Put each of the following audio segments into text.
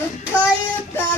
I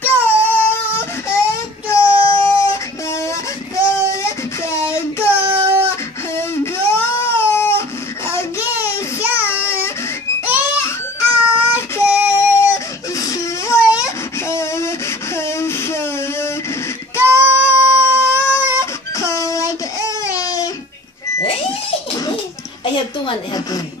have two one. I two one.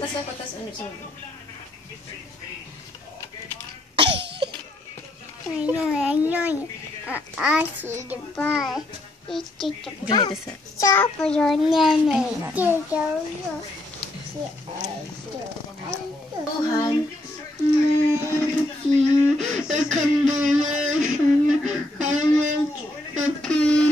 Tas ako, tas ano sa Ganito sa... Sapo yun yan. Tigaw yun. Si Aido. Tuhan.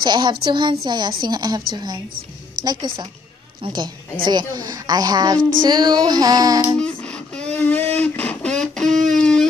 Say, I have two hands. Yeah, yeah. Sing, I have two hands. Like this. Okay. I have Sige. I have two hands.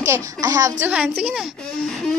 Okay. I have two hands. Na.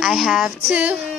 I have two